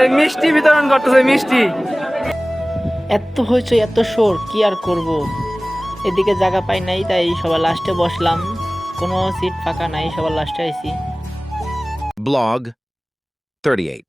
এই মিষ্টি বিতরণ করতেছে মিষ্টি। এত হয়েছে এত শোর কি আর করব? এদিকে জায়গা পাই নাই তাই সবার লাস্টে বসলাম। কোনো সিট ফাঁকা নাই সবার লাস্টে আইছি। Blog 38.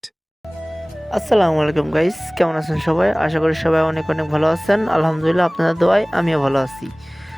আসসালামু আলাইকুম গাইস কেমন আছেন সবাই? আশা করি সবাই অনেক অনেক ভালো আছেন। আলহামদুলিল্লাহ আপনাদের দোয়ায় আমিও ভালো আছি।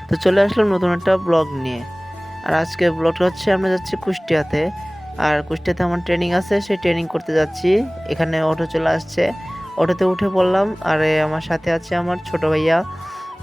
তো চলে আসলাম নতুন একটা ব্লগ নিয়ে। আর আজকে ব্লগটা হচ্ছে আমরা যাচ্ছি কুষ্টিয়াতে। আর কুষ্টিয়াতে আমার ট্রেনিং আছে সেই ট্রেনিং করতে যাচ্ছি। এখানে অটো চলে আসছে। অটোতে উঠে পড়লাম আর আমার সাথে আছে আমার ছোট ভাইয়া।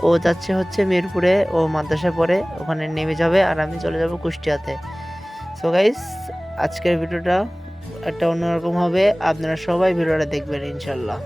ও যাচ্ছে হচ্ছে মিরপুরে ও মাদ্রাসায় পড়ে ওখানে নেমে যাবে আর আমি চলে যাব কুষ্টিয়াতে। সো গাইস আজকের ভিডিওটা একটা অন্যরকম হবে। আপনারা সবাই ভিডিওটা দেখবেন ইনশাল্লাহ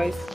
guys,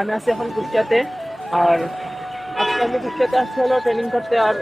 আমি আছি এখন কুষ্টিয়াতে আর আজকে আমি কুষ্টিয়াতে আসছি হলো ট্রেনিং করতে আর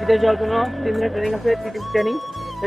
বিদেশ যাওয়ার জন্য তিন দিনের ট্রেনিং আছে টিটিসি ট্রেনিং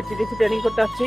টিটিসি ট্রেনিং করতে আসছি।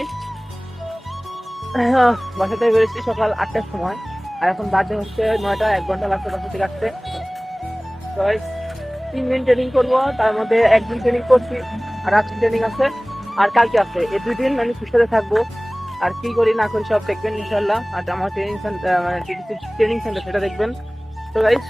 বাসা থেকে বেরোচ্ছি সকাল আটটার সময়। আর এখন বাজে হচ্ছে নয়টা, এক ঘণ্টা লাগছে বাসা থেকে আসতে। তো তিন দিন ট্রেনিং করব, তার মধ্যে একদিন ট্রেনিং করছি, আর আজকে ট্রেনিং আছে। আর কালকে আছে, এই দুই দিন আমি কুষ্টিয়াতে থাকব। আর কি করি না করি সব দেখবেন ইনশাল্লাহ আর আমার ট্রেনিং সেন্টার মানে ট্রেনিং সেন্টার সেটা দেখবেন। তো গাইস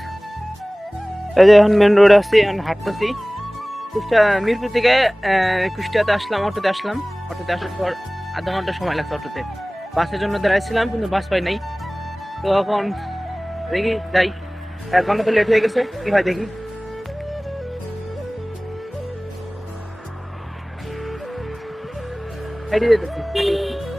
এই যে এখন মেন রোডে আসছি এখন হাঁটতেছি। কুষ্টিয়া, মিরপুর থেকে কুষ্টিয়াতে আসলাম, অটোতে আসলাম। অটোতে আসার পর আধা ঘণ্টা সময় লাগছে অটোতে। বাসের জন্য দাঁড়াইছিলাম, কিন্তু বাস পাই নাই। তো এখন দেখি, যাই। এক ঘণ্টা তো লেট হয়ে গেছে, কি হয় দেখি।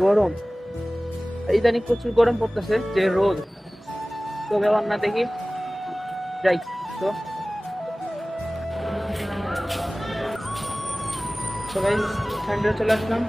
গরম। ইদানিং প্রচুর গরম পড়তেছে, যে রোদ। তো ব্যাপার না, দেখি। যাই। তো সবাই ঠান্ডা চলে আসলাম।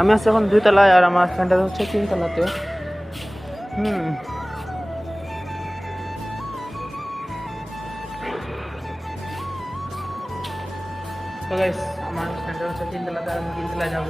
আমি আছি এখন দুই তলায় আর আমার সেন্টার হচ্ছে তিন তলাতে হুম আমার সেন্টার হচ্ছে তিনতলাতে আর আমি তিনতলায় যাব।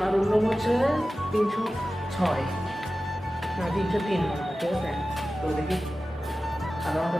আমার তিনশো ছয়। না, তিনশো তিন ঠিক আছে? তো দেখি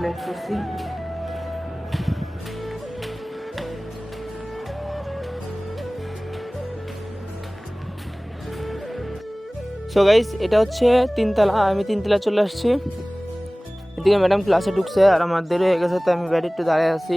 লেট করছি। সো গাইস এটা হচ্ছে তিনতলা, আমি তিনতলা চলে আসছি। এদিকে ম্যাডাম ক্লাসে ঢুকছে আর আমার দেরি হয়ে গেছে তাই আমি বাইরে একটু দাঁড়িয়ে আছি।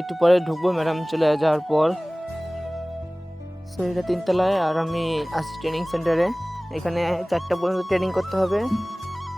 একটু পরে ঢুকবো ম্যাডাম চলে যাওয়ার পর। সো এটা তিনতলায় আর আমি আসছি ট্রেনিং সেন্টারে এখানে চারটা পর্যন্ত ট্রেনিং করতে হবে।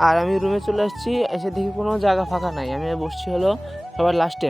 আর আমি রুমে চলে আসছি, এসে দেখি কোনো জায়গা ফাঁকা নাই। আমি বসছি হলো সবার লাস্টে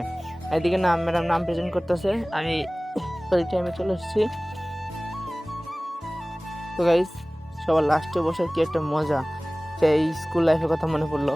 এদিকে নাম ম্যাডাম নাম প্রেজেন্ট করতেছে। আমি ওই টাইমে চলে এসেছি তো গাইস সবার লাস্টে বসে কি একটা মজা? সেই স্কুল লাইফের কথা মনে পড়ল।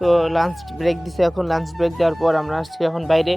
তো লাঞ্চ ব্রেক দিছে এখন। লাঞ্চ ব্রেক দেওয়ার পর আমরা আসছি এখন বাইরে।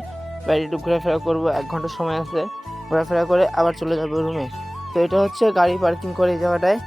বাইরে একটু ঘোরাফেরা করব, এক ঘণ্টা সময় আছে। ঘোরাফেরা করে আবার চলে যাব রুমে তো এটা হচ্ছে গাড়ি পার্কিং করে জায়গাটায়।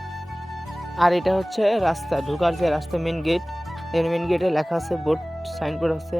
আর এটা হচ্ছে রাস্তা, ঢোকার যে রাস্তা মেন গেটের মেন গেটে লেখা আছে বোর্ড সাইনবোর্ড আছে।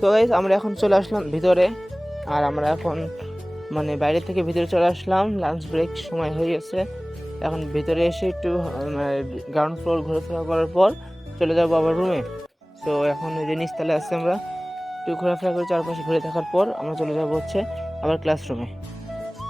তো গাইজ আমরা এখন চলে আসলাম ভিতরে। আর আমরা এখন মানে বাইরে থেকে ভিতরে চলে আসলাম। লাঞ্চ ব্রেক সময় হয়ে গেছে। এখন ভিতরে এসে একটু গ্রাউন্ড ফ্লোর ঘোরাফেরা করার পর চলে যাব আবার রুমে তো এখন ওই যে নিচতলায় আসছি আমরা। একটু ঘোরাফেরা করে চারপাশে ঘুরে দেখার পর আমরা চলে যাব হচ্ছে আবার ক্লাসরুমে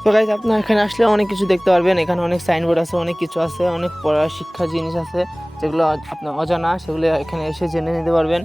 তো গাইজ আপনার এখানে আসলে অনেক কিছু দেখতে পারবেন। এখানে অনেক সাইনবোর্ড আছে, অনেক কিছু আছে, অনেক পড়ার শিক্ষা জিনিস আছে, যেগুলো আপনার অজানা, সেগুলো এখানে এসে জেনে নিতে পারবেন।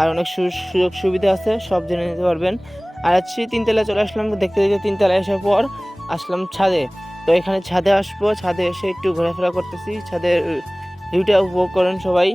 আর অনেক সুযোগ সুবিধা আছে, সব জেনে নিতে পারবেন। আর আজকে তিনতলায় চলে আসলাম, দেখতে দেখতে তিনতলায় আসার পর আসলাম ছাদে। তো এখানে ছাদে আসব, ছাদে এসে একটু ঘোরাফেরা করতেছি। ছাদের ভিউটা উপভোগ করেন সবাই।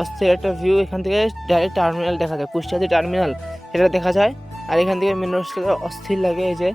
অস্থির একটা ভিউ এখান থেকে ডাইরেক্ট টার্মিনাল দেখা যায়। কুষ্টিয়াতে টার্মিনাল সেটা দেখা যায়। আর এখান থেকে মেন রোড থেকে অস্থির লাগে এই যে।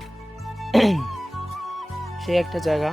সেই একটা জায়গা।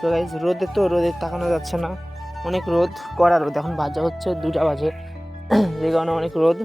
তো গাইজ রোদে তো রোদে তাকানো যাচ্ছে না। অনেক রোদ, কড়া রোদ। এখন বাজে হচ্ছে দুটা বাজে। যে কারণে অনেক রোদ।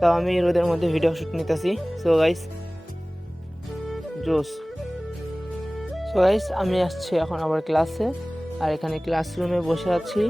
তাও আমি রোদের মধ্যে ভিডিও শ্যুট নিতেছি। সো গাইস জোস সো গাইস আমি আসছি এখন আবার ক্লাসে আর এখানে ক্লাসরুমে বসে আছি।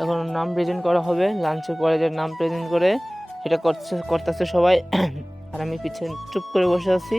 এখন নাম প্রেজেন্ট করা হবে। লাঞ্চের পরে যে নাম প্রেজেন্ট করে সেটা করছে, করতেছে সবাই। আর আমি পিছনে চুপ করে বসে আছি।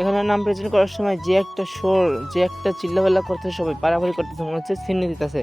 এখানে নাম প্রেজেন্ট করার সময় যে একটা সোর যে একটা চিল্লাবেলা করতেছে সবাই পারাপারি করতেছে, মনে হচ্ছে সিনে দিতেছে।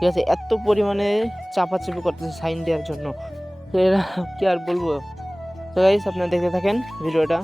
ঠিক আছে, এত পরিমাণে চাপাচাপি করতেছে সাইন দেওয়ার জন্য। তো এরা কি আর বলব? তো গাইস আপনারা দেখতে থাকেন ভিডিওটা।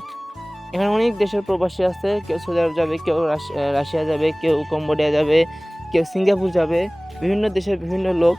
এখানে অনেক দেশের প্রবাসী আছে। কেউ সৌদি আরব যাবে, কেউ রাশ- রাশিয়া যাবে, কেউ কম্বোডিয়া যাবে, কেউ সিঙ্গাপুর যাবে। বিভিন্ন দেশের বিভিন্ন লোক।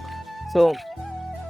সো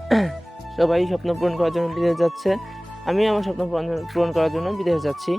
সবাই স্বপ্ন পূরণ করার জন্য বিদেশ যাচ্ছে। আমি আমার স্বপ্ন পূরণ- করার জন্য বিদেশ যাচ্ছি।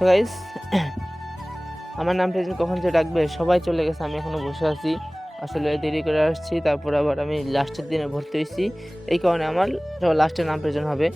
গাইস আমার নাম প্রেজেন্ট কখন যে ডাকবে, সবাই চলে গেছে, আমি এখনও বসে আছি। আসলে দেরি করে আসছি, তারপর আবার আমি লাস্টের দিনে ভর্তি হয়েছি। এই কারণে আমার লাস্টের নাম প্রেজেন্ট হবে।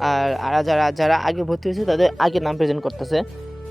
আর আর যারা যারা আগে ভর্তি হয়েছে, তাদের আগে নাম প্রেজেন্ট করতেছে।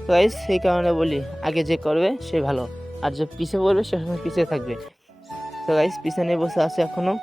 তো গাইস সেই কারণে বলি, আগে যে করবে, সে ভালো। আর যে পিছিয়ে পড়বে, সে সময় পিছিয়ে থাকবে। তো গাইস পিছনে বসে আছে এখনও।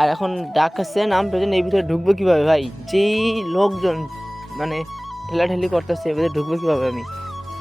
আর এখন ডাক আছে নাম প্রেজেন্ট এই ভিতরে ঢুকবো কীভাবে ভাই? যেই লোকজন মানে ঠেলাঠেলি করতেছে এর ভিতরে ঢুকবো কীভাবে আমি?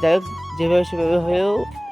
যাই হোক, যেভাবে সেভাবে হয়েও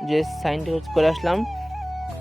যে সাইনটা করে আসলাম।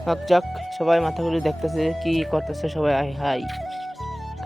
যাক যাক, সবাই মাথা ঘুরে দেখতেছে কি করতেছে সবাই আই হাই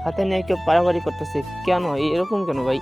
হাতে নিয়ে কেউ পারাপারি করতেছে, কেন? এরকম কেন ভাই?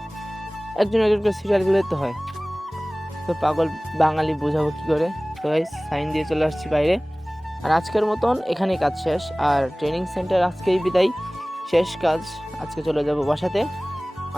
একজন একজন করে সিরিয়ালগুলো তো হয়। তো পাগল বাঙালি বোঝাবো কি করে? তো ভাই সাইন দিয়ে চলে আসছি বাইরে। আর আজকের মতন এখানেই কাজ শেষ। আর ট্রেনিং সেন্টার আজকেই বিদায়। শেষ কাজ, আজকে চলে যাব বাসাতে।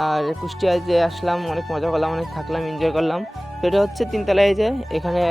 আর কুষ্টিয়ায় যে আসলাম, অনেক মজা করলাম, অনেক থাকলাম এনজয় করলাম। এটা হচ্ছে তিনতলায় যে এখানে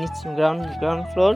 নিচ গ্রাউন্ড গ্রাউন্ড ফ্লোর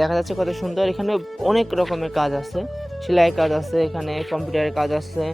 দেখা যাচ্ছে কত সুন্দর। এখানে অনেক রকমের কাজ আছে। সেলাই কাজ আছে, এখানে কম্পিউটারের কাজ আছে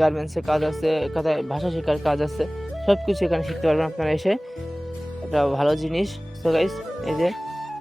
গার্মেন্টসের কাজ আছে এখানে ভাষা শেখার কাজ আছে। সব কিছু এখানে শিখতে পারবেন আপনারা এসে। এটা ভালো জিনিস। তো গাইস এই যে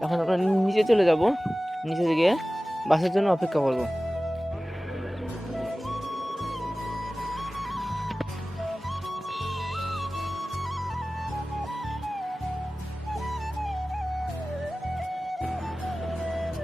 এখন আমরা নিচে চলে যাব। নিচে গিয়ে বাসের জন্য অপেক্ষা করব।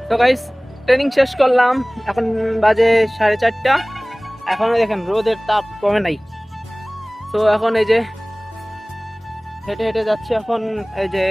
তো গাইস ট্রেনিং শেষ করলাম। এখন বাজে সাড়ে চারটা। এখনও দেখেন রোদের তাপ কমে নাই। তো এখন এই যে হেঁটে হেঁটে যাচ্ছি এখন এই যে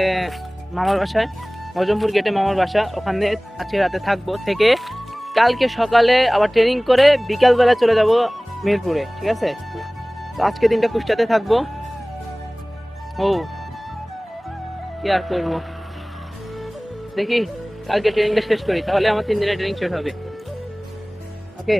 মামার বাসায়। মজমপুর গেটে মামার বাসা। ওখানে আজকে রাতে থাকব থেকে কালকে সকালে আবার ট্রেনিং করে বিকালবেলা চলে যাব মিরপুরে, ঠিক আছে? তো আজকে দিনটা কুষ্টাতে থাকব। ও, কি আর করব? দেখি, কালকে ট্রেনিংটা শেষ করি, তাহলে আমার তিন দিনের ট্রেনিং শেষ হবে। ওকে?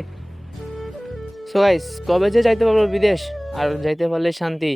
সো গাইস কবে যে যাইতে পারব বিদেশ, আর যাইতে পারলে শান্তি।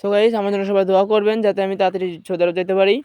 সো গাইস আমার জন্য সবাই দোয়া করবেন, যাতে আমি তাড়াতাড়ি সৌদি আরব যেতে পারি।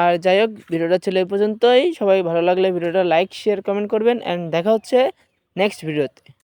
আর যাই হোক, ভিডিওটা ছিল এই পর্যন্তই। সবাই ভালো লাগলে ভিডিওটা লাইক শেয়ার কমেন্ট করবেন। অ্যান্ড দেখা হচ্ছে নেক্সট ভিডিওতে